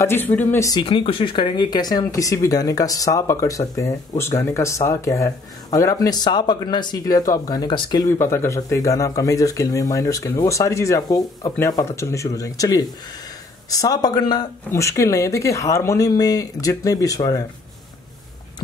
आज इस वीडियो में सीखने की कोशिश करेंगे कैसे हम किसी भी गाने का सा पकड़ सकते हैं, उस गाने का सा क्या है। अगर आपने सा पकड़ना सीख लिया तो आप गाने का स्किल भी पता कर सकते हैं, गाना आपका मेजर स्किल में माइनर स्किल में, वो सारी चीज़ें आपको अपने आप पता चलनी शुरू हो जाएँगी। चलिए, सा पकड़ना मुश्किल नहीं है। देखिए हारमोनियम में जितने भी स्वर हैं,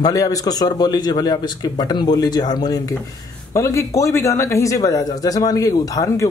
भले आप इसको स्वर बोल लीजिए, भले आप इसके बटन बोल लीजिए हारमोनियम के मतलब कि कोई भी गाना कहीं से बजाया जा जैसे मान लीजिए उदाहरण के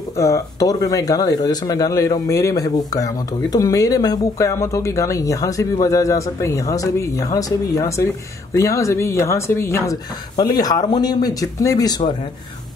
तौर पे मैं एक गाना ले रहा हूँ, जैसे मैं गाना ले रहा हूँ, मेरे महबूब कयामत होगी। तो मेरे महबूब कयामत होगी गाना यहाँ से भी बजाया जा सकता है, यहाँ से भी, यहाँ से भी, यहाँ से भी, यहाँ से भी, यहाँ से भी, यहाँ से मतलब कि हारमोनियम में जितने भी स्वर हैं,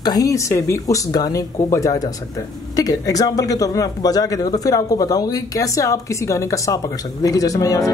कहीं से भी उस गाने को बजाया जा सकता है। ठीक है एग्ज़ाम्पल के तौर पर मैं आपको बजा के देखो तो फिर आपको बताऊँगा कि कैसे आप किसी गाने का सा पकड़ सकते देखिए, जैसे मैं यहाँ से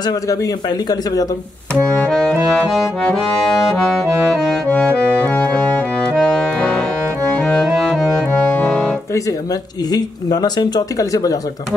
यहाँ से बज भी पहली काली से बजाता हूँ। कैसे मैं यही गाना सेम चौथी काली से बजा सकता हूँ।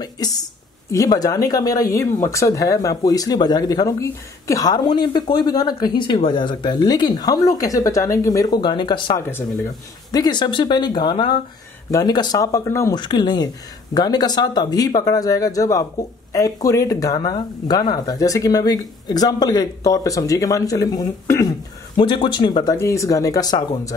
मैं इस ये बजाने का मेरा ये मकसद है मैं आपको इसलिए बजा के दिखा रहा हूँ कि, कि हारमोनियम पे कोई भी गाना कहीं से भी बजा सकता है। लेकिन हम लोग कैसे पहचानेंगे कि मेरे को गाने का सा कैसे मिलेगा? देखिए सबसे पहले गाना गाने का सा पकड़ना मुश्किल नहीं है। गाने का सा तभी पकड़ा जाएगा जब आपको एक्यूरेट गाना गाना आता है। जैसे कि मैं भी एग्ज़ाम्पल के तौर पे समझिए कि मान चले मुझे कुछ नहीं पता कि इस गाने का सा कौन सा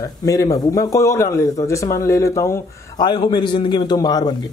है। मेरे महबूब, मैं कोई और गाना ले लेता हूँ। जैसे मान ले लेता हूँ, आए हो मेरी ज़िंदगी में, तुम बाहर बन गए।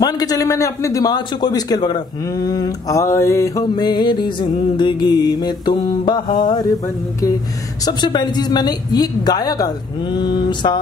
मान के चलिए मैंने अपने दिमाग से कोई भी स्केल पकड़ा। हम्म, आए हो मेरी ज़िंदगी में तुम बाहर बन के सबसे पहली चीज़ मैंने ये गाया गा हम्म, सा,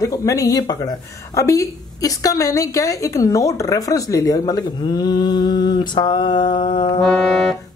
देखो मैंने ये पकड़ा। अभी इसका मैंने क्या है एक नोट रेफरेंस ले लिया। मतलब कि हम्म, सा।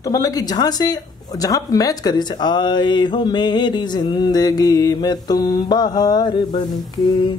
तो मतलब कि जहाँ से जहाँ पे मैच करे जैसे आए हो मेरी ज़िंदगी में तुम बाहर बन के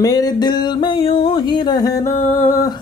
मेरे दिल में यूँ ही रहना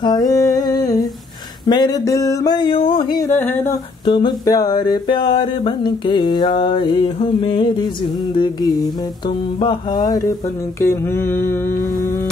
है मेरे दिल में यूँ ही रहना, तुम प्यार प्यार बन के आए हो मेरी ज़िंदगी में तुम बाहर बन के हम्म।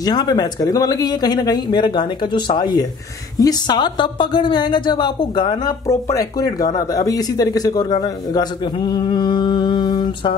यहाँ पे मैच करें। तो मतलब कि ये कहीं ना कहीं मेरे गाने का जो सा ही है ये सा तब पकड़ में आएगा जब आपको गाना प्रॉपर एक्यूरेट गाना आता है। अभी इसी तरीके से एक और गाना गा सकते हैं। हम्म, सा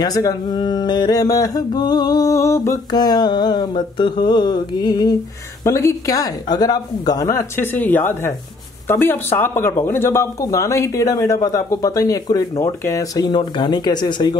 यहाँ से गा मेरे महबूब कयामत होगी। मतलब कि क्या है? अगर आपको गाना अच्छे से याद है तभी आप साफ़ पकड़ पाओगे ना, जब आपको गाना ही टेढ़ा मेढ़ा पता आपको पता ही नहीं एक्यूरेट नोट क्या है, सही नोट गाने कैसे सही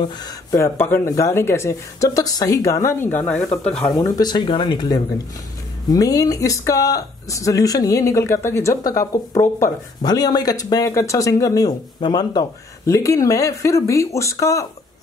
पकड़, गाने कैसे जब तक सही गाना नहीं, गाना आएगा, तब तक हारमोनियम पे सही गाना निकलेगा नहीं। मेन इसका सोल्यूशन ये निकल करता है कि जब तक आपको प्रॉपर भले हम एक अच्छा मैं एक अच्छा सिंगर नहीं हूँ, मैं मानता हूँ, लेकिन मैं फिर भी उसका,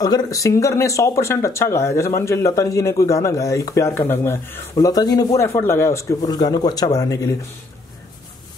अगर सिंगर ने 100 परसेंट अच्छा गाया, जैसे मान चलिए लता जी ने कोई गाना गाया, एक प्यार का नगमा है और लता जी ने पूरा एफर्ट लगाया उसके ऊपर उस गाने को अच्छा बनाने के लिए।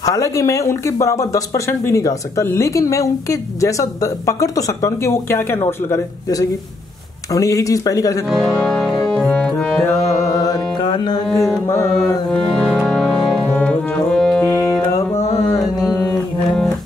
हालाँकि मैं उनके बराबर दस परसेंट भी नहीं गा सकता, लेकिन मैं उनके जैसा पकड़ तो सकता हूँ कि वो क्या क्या नोट्स लगा रहे जैसे कि हमने यही चीज़ पहली गा प्यार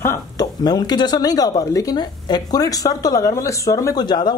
हाँ तो मैं उनके जैसा नहीं गा पा रहा, लेकिन मैं एक्यूरेट स्वर तो लगा रहा मतलब स्वर में कोई ज़्यादा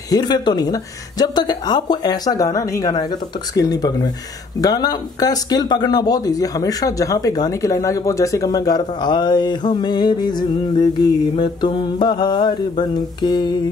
हेर फेर तो नहीं है ना। जब तक आपको ऐसा गाना नहीं गाना आएगा, तब तक स्किल नहीं पकड़ना गाना का स्किल पकड़ना बहुत ईजी है। हमेशा जहाँ पे गाने की लाइन आगे बहुत, जैसे कि मैं गा रहा था, आए हो मेरी ज़िंदगी में तुम बाहर बन के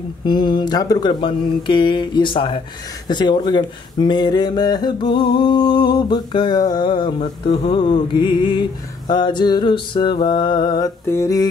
जहाँ पे रुक बन के। ये सा है। जैसे और कोई गाना, मेरे महबूब कयामत होगी, आज रुसवा तेरी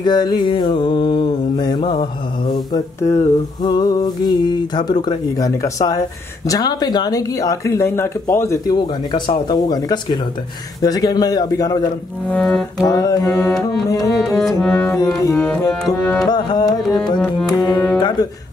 में मोहब्बत होगी। जहाँ पे रुक रहा है ये गाने का सा है। जहाँ पे गाने की आखिरी लाइन आके पॉज देती है वो गाने का सा होता है वो गाने का स्केल होता है। जैसे कि अभी मैं अभी गाना बजा रहा हूँ।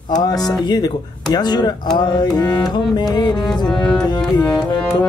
आ, ये देखो यहाँ से शुरू आए हो मेरी ज़िंदगी में तुम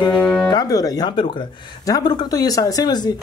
कहाँ पे हो रहा है? यहाँ पे रुक रहा है। जहाँ पे रुक रहा है तो ये सेम ऐसी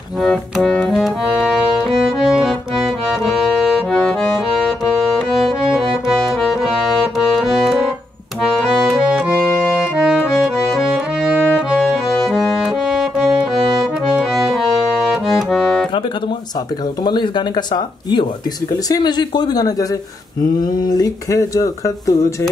पे खत्म हुआ सा पे खत्म तो मतलब इस गाने का सा ये हुआ तीसरी कली। सेम ऐसे कोई भी गाना जैसे हम्म, लिखे जो खत तुझे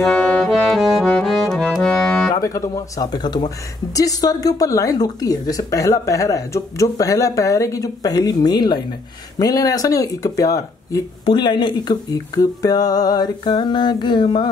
पे खत्म हुआ सा पे खत्म हुआ। जिस स्वर के ऊपर लाइन रुकती है जैसे पहला पहरा है जो जो पहला पहरे की जो पहली मेन लाइन है। मेन लाइन ऐसा नहीं एक प्यार ये पूरी लाइन एक एक प्यार का नगमा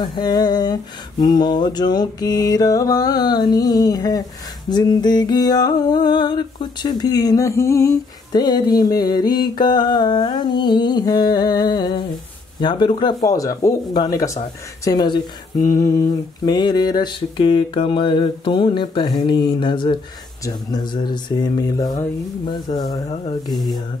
है मौजों की रवानी है ज़िंदगी और कुछ भी नहीं तेरी मेरी कहानी है। यहाँ पे रुक रहा है पॉज है। वो गाने का सा है सेम ऐसे हम्म, मेरे रश के कमर तूने पहनी नज़र जब नज़र से मिलाई मज़ा आ गया।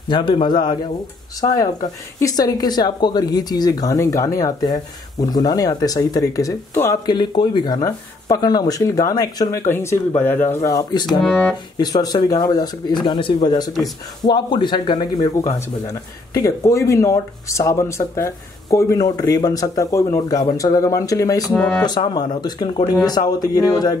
जहाँ पे मज़ा आ गया, वो सा है आपका। इस तरीके से आपको अगर ये चीज़ें गाने गाने आते हैं गुनगुनाने आते सही तरीके से तो आपके लिए कोई भी गाना पकड़ना मुश्किल। गाना एक्चुअल में कहीं से भी बजा जाएगा आप इस गाने, इस स्वर से भी गाना बजा सकते, इस गाने से भी बजा सकते वो आपको डिसाइड करना है कि मेरे को कहाँ से बजाना है। ठीक है, कोई भी नोट सा बन सकता है, कोई भी नोट रे बन सकता है, कोई भी नोट गा बन सकता है। अगर मान चलिए मैं इस नोट को सा माना तो इसके अकॉर्डिंग ये सा हो तो ये रे हो जाएगा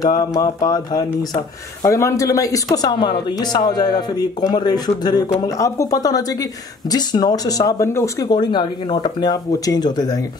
गा, मा, पा, धा, नी, सा। अगर मान चलिए मैं इसको सा माना तो ये सा हो जाएगा, फिर ये कोमल रे, शुद्ध रे, कोमल। आपको पता होना चाहिए कि जिस नोट से सा बन गया, उसके अकॉर्डिंग आगे के नोट अपने आप वो चेंज होते जाएँगे।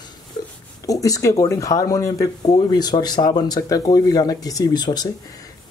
तो इसके अकॉर्डिंग हारमोनियम पे कोई भी स्वर सा बन सकता है, कोई भी गाना किसी भी स्वर से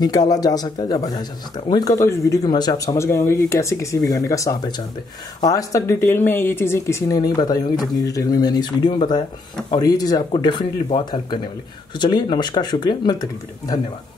निकाला जा सकता है या बजाया जा सकता है। उम्मीद करता हूँ इस वीडियो की मदद से आप समझ गए होंगे कि कैसे किसी भी गाने का सा पहचानते आज तक डिटेल में ये चीज़ें किसी ने नहीं बताई होंगी, जितनी डिटेल में मैंने इस वीडियो में बताया, और ये चीज़ें आपको डेफिनेटली बहुत हेल्प करने वाली। तो चलिए, नमस्कार, शुक्रिया, मिलते वीडियो धन्यवाद।